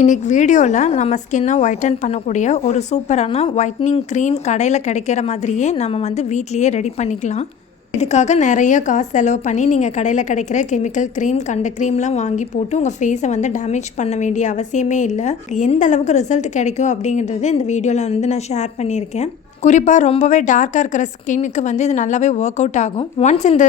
இன்றைக்கி வீடியோவில் நம்ம ஸ்கின்னை ஒயிட்டன் பண்ணக்கூடிய ஒரு சூப்பரான ஒயிட்னிங் க்ரீம் கடையில் கிடைக்கிற மாதிரியே நம்ம வந்து வீட்லேயே ரெடி பண்ணிக்கலாம். இதுக்காக நிறைய காசு செலவு பண்ணி நீங்கள் கடையில் கிடைக்கிற கெமிக்கல் க்ரீம் கண்ட க்ரீம்லாம் வாங்கி போட்டு உங்கள் ஃபேஸை வந்து டேமேஜ் பண்ண வேண்டிய அவசியமே இல்லை. எந்த அளவுக்கு ரிசல்ட் கிடைக்கும் அப்படிங்கிறது இந்த வீடியோவில் வந்து நான் ஷேர் பண்ணியிருக்கேன். குறிப்பாக ரொம்பவே டார்க்காக இருக்கிற ஸ்கின்னுக்கு வந்து இது நல்லாவே ஒர்க் அவுட் ஆகும். ஒன்ஸ் இந்த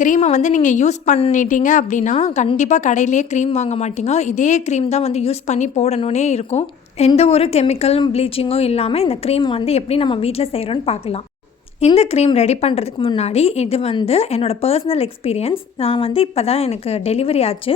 க்ரீமை வந்து நீங்கள் யூஸ் பண்ணிட்டீங்க அப்படின்னா கண்டிப்பாக கடையிலேயே க்ரீம் வாங்க மாட்டீங்க. இதே க்ரீம் தான் வந்து யூஸ் பண்ணி போடணுன்னே இருக்கும். எந்த ஒரு கெமிக்கலும் ப்ளீச்சிங்கும் இல்லாமல் இந்த க்ரீம் வந்து எப்படி நம்ம வீட்டில் செய்கிறோன்னு பார்க்கலாம் இந்த க்ரீம் ரெடி பண்ணுறதுக்கு முன்னாடி இது வந்து என்னோடய பர்சனல் எக்ஸ்பீரியன்ஸ் நான் வந்து இப்போ தான் எனக்கு டெலிவரி ஆச்சு.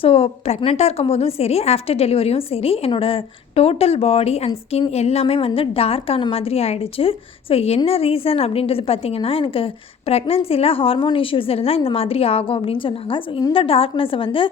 ஸோ ப்ரெக்னெண்ட்டாக இருக்கும்போதும் சரி ஆஃப்டர் டெலிவரியும் சரி என்னோடய டோட்டல் பாடி அண்ட் ஸ்கின் எல்லாமே வந்து டார்க்கான மாதிரி ஆகிடுச்சு ஸோ என்ன ரீசன் அப்படின்றது பார்த்திங்கன்னா எனக்கு ப்ரெக்னென்சியில் ஹார்மோன் இஷ்யூஸ் இருந்தால் இந்த மாதிரி ஆகும் அப்படின்னு சொன்னாங்க. ஸோ இந்த டார்க்னஸை வந்து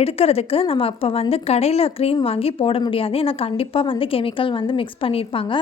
எடுக்கிறதுக்கு நம்ம இப்போ வந்து கடையில் க்ரீம் வாங்கி போட முடியாது. ஏன்னா கண்டிப்பாக வந்து கெமிக்கல் வந்து மிக்ஸ் பண்ணியிருப்பாங்க.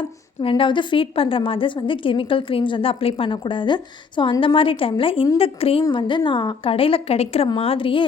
ரெண்டாவது ஃபீட் பண்ணுற மாதிரி வந்து கெமிக்கல் க்ரீம்ஸ் வந்து அப்ளை பண்ணக்கூடாது. ஸோ அந்த மாதிரி டைமில் இந்த க்ரீம் வந்து நான் கடையில் கிடைக்கிற மாதிரியே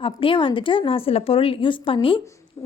அப்படியே வந்துட்டு நான் சில பொருள் யூஸ் பண்ணி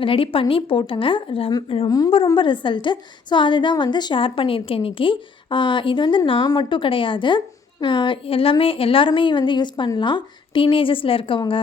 ரெடி பண்ணி போட்டேங்க. ரம் ரொம்ப ரொம்ப ரிசல்ட்டு ஸோ அதுதான் வந்து ஷேர் பண்ணியிருக்கேன் இன்றைக்கி இது வந்து நான் மட்டும் கிடையாது. எல்லாமே எல்லாருமே வந்து யூஸ் பண்ணலாம். டீனேஜஸில் இருக்கவங்க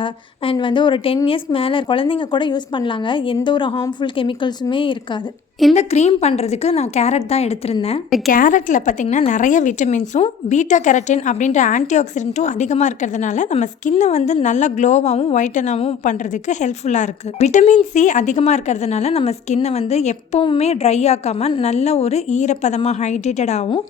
அண்ட் வந்து ஒரு டென் இயர்ஸ்க்கு மேலே குழந்தைங்க கூட யூஸ் பண்ணலாங்க. எந்த ஒரு ஹார்ம்ஃபுல் கெமிக்கல்ஸுமே இருக்காது. இந்த க்ரீம் பண்ணுறதுக்கு நான் கேரட் தான் எடுத்திருந்தேன். இந்த கேரட்டில் பார்த்திங்கன்னா நிறைய விட்டமின்ஸும் பீட்டா கேரட்டின் அப்படின்ற ஆன்டி ஆக்சிடென்ட்டும் அதிகமாக இருக்கிறதுனால நம்ம ஸ்கின்னை வந்து நல்லா க்ளோவாகவும் ஒயிட்டனாகவும் பண்ணுறதுக்கு ஹெல்ப்ஃபுல்லாக இருக்குது விட்டமின் சி அதிகமாக இருக்கிறதுனால நம்ம ஸ்கின்னை வந்து எப்போவுமே ட்ரை ஆக்காமல் நல்ல ஒரு ஈரப்பதமாக ஹைட்ரேட்டடாகவும்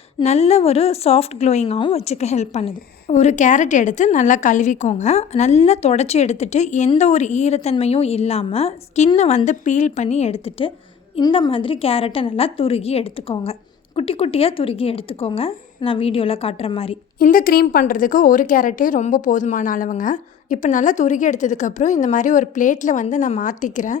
நல்ல ஒரு சாஃப்ட் க்ளோயிங்காகவும் வச்சுக்க ஹெல்ப் பண்ணுது. ஒரு கேரட் எடுத்து நல்லா கழுவிக்கோங்க. நல்லா தொடச்சி எடுத்துகிட்டு எந்த ஒரு ஈரத்தன்மையும் இல்லாமல் ஸ்கின்னை வந்து பீல் பண்ணி எடுத்துகிட்டு இந்த மாதிரி கேரட்டை நல்லா துருகி எடுத்துக்கோங்க. குட்டி குட்டியாக துருகி எடுத்துக்கோங்க. நான் வீடியோவில் காட்டுற மாதிரி. இந்த க்ரீம் பண்ணுறதுக்கு ஒரு கேரட்டே ரொம்ப போதுமான அளவுங்க. இப்போ நல்லா துருகி எடுத்ததுக்கப்புறம் இந்த மாதிரி ஒரு பிளேட்டில் வந்து நான் மாற்றிக்கிறேன்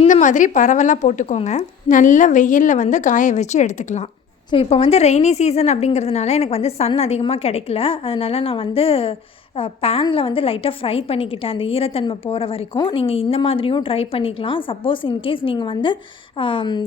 இந்த மாதிரி பரவலாக போட்டுக்கோங்க. நல்லா வெயிலில் வந்து காய வச்சு எடுத்துக்கலாம். ஸோ இப்போ வந்து ரெய்னி சீசன் அப்படிங்கிறதுனால எனக்கு வந்து சன் அதிகமாக கிடைக்கல. அதனால் நான் வந்து பேனில் வந்து லைட்டாக ஃப்ரை பண்ணிக்கிட்டேன். அந்த ஈரத்தன்மை போகிற வரைக்கும். நீங்கள் இந்த மாதிரியும் ட்ரை பண்ணிக்கலாம். சப்போஸ் இன்கேஸ் நீங்கள் வந்து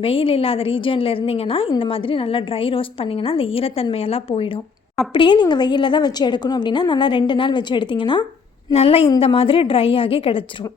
வெயில் இல்லாத ரீஜனில் இருந்தீங்கன்னா இந்த மாதிரி நல்லா ட்ரை ரோஸ்ட் பண்ணிங்கன்னா அந்த ஈரத்தன்மையெல்லாம் போயிடும். அப்படியே நீங்கள் வெயிலில் தான் வச்சு எடுக்கணும் அப்படின்னா நல்லா ரெண்டு நாள் வச்சு எடுத்திங்கன்னா நல்லா இந்த மாதிரி ட்ரை ஆகி கிடச்சிரும்.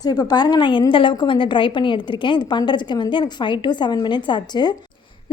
ஸோ இப்போ பாருங்கள் நான் எந்த அளவுக்கு வந்து ட்ரை பண்ணி எடுத்திருக்கேன். இது பண்ணுறதுக்கு வந்து எனக்கு ஃபைவ் டு செவன் மினிட்ஸ் ஆச்சு.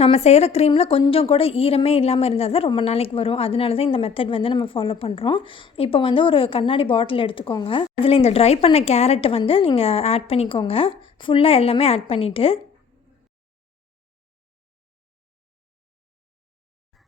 நம்ம செய்கிற க்ரீமில் கொஞ்சம் கூட ஈரமே இல்லாமல் இருந்தால் தான் ரொம்ப நாளைக்கு வரும். அதனால தான் இந்த மெத்தட் வந்து நம்ம ஃபாலோ பண்ணுறோம் இப்போ வந்து ஒரு கண்ணாடி பாட்டில் எடுத்துக்கோங்க. அதில் இந்த ட்ரை பண்ண கேரட்டை வந்து நீங்கள் ஆட் பண்ணிக்கோங்க. ஃபுல்லாக எல்லாமே ஆட் பண்ணிவிட்டு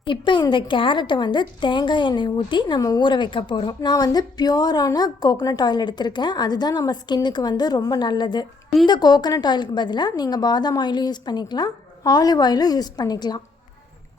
இப்போ இந்த கேரட்டை வந்து தேங்காய் எண்ணெய் ஊற்றி நம்ம ஊற வைக்க போகிறோம் நான் வந்து பியூரான கோகோனட் ஆயில் எடுத்திருக்கேன். அதுதான் நம்ம ஸ்கின்னுக்கு வந்து ரொம்ப நல்லது. இந்த கோகோனட் ஆயிலுக்கு பதிலாக நீங்கள் பாதாம் ஆயிலும் யூஸ் பண்ணிக்கலாம். ஆலிவ் ஆயிலும் யூஸ் பண்ணிக்கலாம்.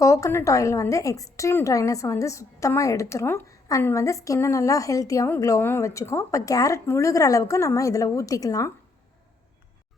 கோகோனட் ஆயில் வந்து எக்ஸ்ட்ரீம் ட்ரைனஸை வந்து சுத்தமாக எடுத்துரும். அண்ட் வந்து ஸ்கின்னை நல்லா ஹெல்த்தியாகவும் க்ளோவாகவும் வச்சுக்கும். இப்போ கேரட் முழுகிற அளவுக்கு நம்ம இதில் ஊற்றிக்கலாம்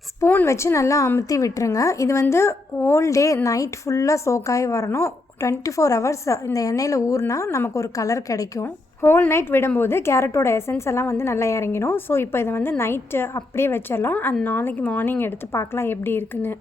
ஸ்பூன் வச்சு நல்லா அமுத்தி விட்டுருங்க. இது வந்து ஹோல் டே நைட் ஃபுல்லாக சோக்காகி வரணும். டுவெண்ட்டி ஃபோர் ஹவர்ஸ் இந்த எண்ணெயில் ஊறினா நமக்கு ஒரு கலர் கிடைக்கும். ஹோல் நைட் விடும்போது கேரட்டோட எசன்ஸ் எல்லாம் வந்து நல்லா இறங்கிடும் ஸோ இப்போ இதை வந்து நைட்டு அப்படியே வச்சிடலாம். அண்ட் நாளைக்கு மார்னிங் எடுத்து பார்க்கலாம் எப்படி இருக்குன்னு.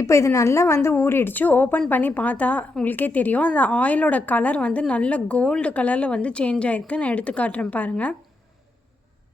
இப்போ இது நல்லா வந்து ஊறிடுச்சு. ஓப்பன் பண்ணி பார்த்தா உங்களுக்கே தெரியும். அந்த ஆயிலோட கலர் வந்து நல்ல கோல்டு கலரில் வந்து சேஞ்ச் ஆகிருக்கு நான் எடுத்து காட்டுறேன் பாருங்கள்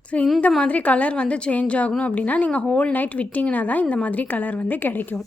ஸோ இந்த மாதிரி கலர் வந்து சேஞ்ச் ஆகணும் அப்படின்னா நீங்கள் ஹோல் நைட் விட்டிங்கன்னா தான் இந்த மாதிரி கலர் வந்து கிடைக்கும்.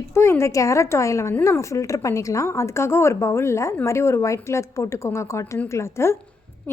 இப்போ இந்த கேரட் ஆயிலை வந்து நம்ம ஃபில்ட்ரு பண்ணிக்கலாம். அதுக்காக ஒரு பவுலில் இந்த மாதிரி ஒரு ஒயிட் கிளாத் போட்டுக்கோங்க காட்டன் கிளாத்து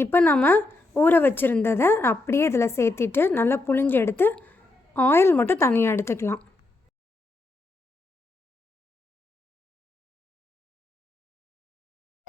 இப்போ நம்ம ஊற வச்சுருந்ததை அப்படியே இதில் சேர்த்திட்டு நல்லா புழிஞ்சு எடுத்து ஆயில் மட்டும் தனியாக எடுத்துக்கலாம்.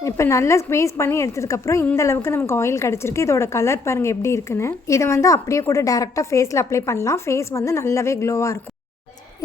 இப்போ நல்லா ஸ்க்வீஸ் பண்ணி எடுத்ததுக்கப்புறம் இந்த அளவுக்கு நமக்கு ஆயில் கிடச்சிருக்கு. இதோட கலர் பாருங்கள் எப்படி இருக்குன்னு. இதை வந்து அப்படியே கூட டேரெக்டாக ஃபேஸில் அப்ளை பண்ணலாம். ஃபேஸ் வந்து நல்லாவே க்ளோவாக இருக்கும்.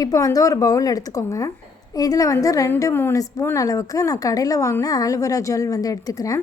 இப்போ வந்து ஒரு பவுல் எடுத்துக்கோங்க. இதில் வந்து ரெண்டு மூணு ஸ்பூன் அளவுக்கு நான் கடையில் வாங்கின ஆலோவேரா ஜெல் வந்து எடுத்துக்கிறேன்.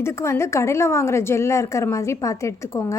இதுக்கு வந்து கடையில் வாங்குகிற ஜெல்லில் இருக்கிற மாதிரி பார்த்து எடுத்துக்கோங்க.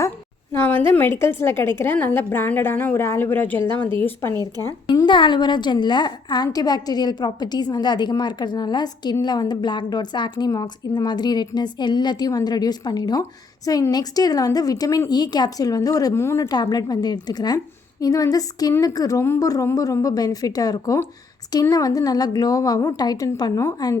நான் வந்து மெடிக்கல்ஸில் கிடைக்கிற நல்ல பிராண்டடான ஒரு ஆலோவேரா ஜெல் தான் வந்து யூஸ் பண்ணியிருக்கேன். இந்த ஆலோவேரா ஜெல்லில் ஆன்டிபாக்டீரியல் ப்ராப்பர்ட்டிஸ் வந்து அதிகமாக இருக்கிறதுனால ஸ்கின்ல வந்து பிளாக் டாட்ஸ் ஆக்னி மார்க்ஸ் இந்த மாதிரி ரெட்னஸ் எல்லாத்தையும் வந்து ரெடியூஸ் பண்ணிவிடும் ஸோ நெக்ஸ்ட் இதில் வந்து விட்டமின் இ கேப்சூல் வந்து ஒரு மூணு டேப்லெட் வந்து எடுத்துக்கிறேன். இது வந்து ஸ்கின்னுக்கு ரொம்ப ரொம்ப ரொம்ப பெனிஃபிட்டாக இருக்கும். ஸ்கின்னை வந்து நல்லா க்ளோவாகவும் டைட்டன் பண்ணும். அண்ட்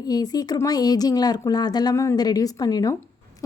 சீக்கிரமாக ஏஜிங்லாம் இருக்கும்ல அதெல்லாமே வந்து ரெடியூஸ் பண்ணிவிடும்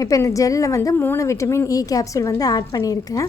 இப்போ இந்த ஜெல்லில் வந்து மூணு விட்டமின் இ கேப்சூல் வந்து ஆட் பண்ணியிருக்கேன்.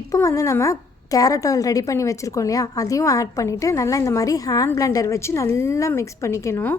இப்போ வந்து நம்ம கேரட் ஆயில் ரெடி பண்ணி வச்சுருக்கோம் இல்லையா? அதையும் ஆட் பண்ணிவிட்டு நல்லா இந்த மாதிரி ஹேண்ட் பிளெண்டர் வச்சு நல்லா மிக்ஸ் பண்ணிக்கணும்.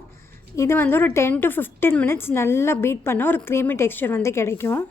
இது வந்து ஒரு டென் டு ஃபிஃப்டீன் மினிட்ஸ் நல்லா பீட் பண்ணால் ஒரு க்ரீமி டெக்ஸ்சர் வந்து கிடைக்கும்.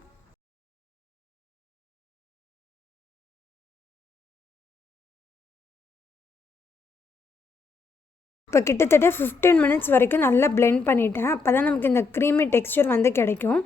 இப்போ கிட்டத்தட்ட ஃபிஃப்டீன் மினிட்ஸ் வரைக்கும் நல்லா பிளெண்ட் பண்ணிட்டேன். அப்போ தான் நமக்கு இந்த க்ரீமி டெக்ஸ்சர் வந்து கிடைக்கும்.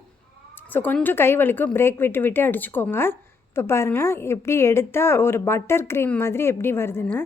ஸோ கொஞ்சம் கை வலிக்கும் பிரேக் விட்டு விட்டு அடிச்சுக்கோங்க. இப்போ பாருங்கள் எப்படி எடுத்தால் ஒரு பட்டர் க்ரீம் மாதிரி எப்படி வருதுன்னு.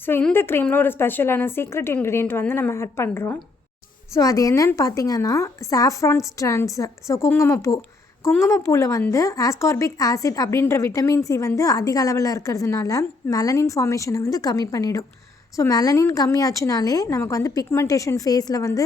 ஸோ இந்த க்ரீமில் ஒரு ஸ்பெஷலான சீக்ரெட் இன்க்ரீடியன்ட் வந்து நம்ம ஆட் பண்ணுறோம் ஸோ அது என்னன்னு பார்த்தீங்கன்னா சாஃப்ரான் ஸ்ட்ரான்ஸ் ஸோ குங்குமப்பூ. குங்குமப்பூவில் வந்து ஆஸ்கார்பிக் ஆசிட் அப்படின்ற விட்டமின் சி வந்து அதிக அளவில் இருக்கிறதுனால மெலனின் ஃபார்மேஷனை வந்து கம்மி பண்ணிவிடும் ஸோ மெலனின் கம்மியாச்சுனாலே நமக்கு வந்து பிக்மெண்டேஷன் ஃபேஸில் வந்து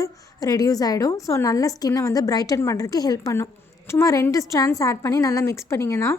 ரெடியூஸ் ஆகிடும் ஸோ நல்ல ஸ்கின்னை வந்து பிரைட்டன் பண்ணுறதுக்கு ஹெல்ப் பண்ணும். சும்மா ரெண்டு ஸ்ட்ராண்ட்ஸ் ஆட் பண்ணி நல்லா மிக்ஸ் பண்ணிங்கன்னா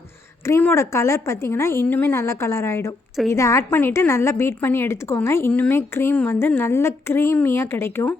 க்ரீமோட கலர் பார்த்திங்கன்னா இன்னுமே நல்ல கலர் ஆகிடும் ஸோ இதை ஆட் பண்ணிவிட்டு நல்லா பீட் பண்ணி எடுத்துக்கோங்க. இன்னுமே க்ரீம் வந்து நல்ல க்ரீமியாக கிடைக்கும்.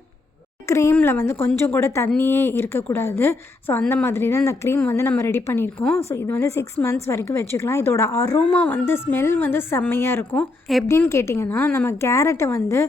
க்ரீமில் வந்து கொஞ்சம் கூட தண்ணியே இருக்கக்கூடாது. ஸோ அந்த மாதிரி தான் இந்த க்ரீம் வந்து நம்ம ரெடி பண்ணியிருக்கோம். ஸோ இது வந்து சிக்ஸ் மந்த்ஸ் வரைக்கும் வச்சுக்கலாம். இதோட அரோமா வந்து ஸ்மெல் வந்து செம்மையாக இருக்கும். எப்படின்னு கேட்டிங்கன்னா நம்ம கேரட்டை வந்து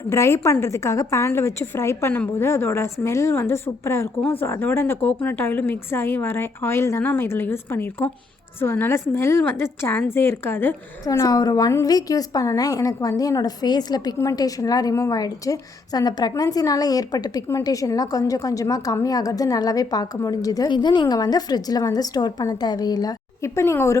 ட்ரை பண்ணுறதுக்காக பேனில் வச்சு ஃப்ரை பண்ணும்போது அதோட ஸ்மெல் வந்து சூப்பராக இருக்கும். ஸோ அதோட இந்த கோகோனட் ஆயிலும் மிக்ஸ் ஆகி வர ஆயில் தானே நம்ம இதில் யூஸ் பண்ணியிருக்கோம். ஸோ அதனால் ஸ்மெல் வந்து சான்ஸே இருக்காது. ஸோ நான் ஒரு ஒன் வீக் யூஸ் பண்ணினேன். எனக்கு வந்து என்னோடய ஃபேஸில் பிக்மெண்டேஷன்லாம் ரிமூவ் ஆகிடுச்சு ஸோ அந்த ப்ரெக்னன்சினால் ஏற்பட்ட பிக்மெண்டேஷன்லாம் கொஞ்சம் கொஞ்சமாக கம்மியாகிறது நல்லாவே பார்க்க முடிஞ்சுது. இது நீங்கள் வந்து ஃப்ரிட்ஜில் வந்து ஸ்டோர் பண்ண தேவையில்லை. இப்போ நீங்கள் ஒரு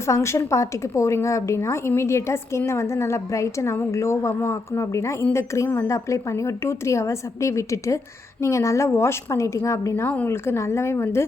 ஃபங்க்ஷன் பார்ட்டிக்கு போகிறீங்க அப்படின்னா இமீடியட்டாக ஸ்கின்னை வந்து நல்லா பிரைட்டனாகவும் க்ளோவாகவும் ஆக்கணும் அப்படின்னா இந்த க்ரீம் வந்து அப்ளை பண்ணி ஒரு டூ த்ரீ ஹவர்ஸ் அப்படியே விட்டுட்டு நீங்கள் நல்லா வாஷ் பண்ணிட்டீங்க அப்படின்னா உங்களுக்கு நல்லாவே வந்து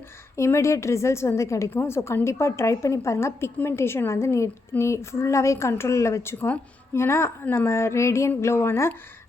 இமீடியட் ரிசல்ட்ஸ் வந்து கிடைக்கும். ஸோ கண்டிப்பாக ட்ரை பண்ணி பாருங்கள் பிக்மெண்டேஷன் வந்து நீ நீ ஃபுல்லாகவே கண்ட்ரோலில் வச்சுக்கோம் ஏன்னா நம்ம ரேடியன்ட் க்ளோவான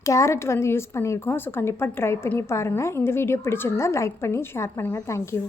கேரட் வந்து யூஸ் பண்ணியிருக்கோம். ஸோ கண்டிப்பாக ட்ரை பண்ணி பாருங்கள் இந்த வீடியோ பிடிச்சிருந்தால் லைக் பண்ணி ஷேர் பண்ணுங்கள் தேங்க்யூ